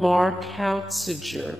Marc Houtzager,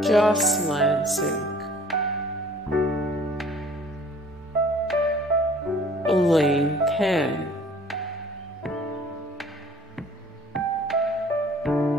Jos Lansink, Elaine Pen,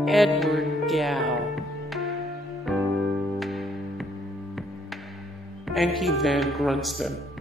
Edward Gal, Anky van Grunsven.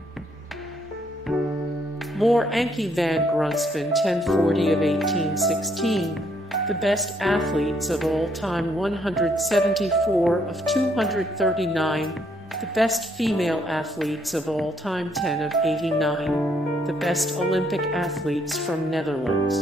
More Anky van Grunsven 1040 of 1816, the best athletes of all time 174 of 239, the best female athletes of all time 10 of 89, the best Olympic athletes from Netherlands.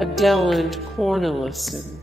Adelinde Cornelissen.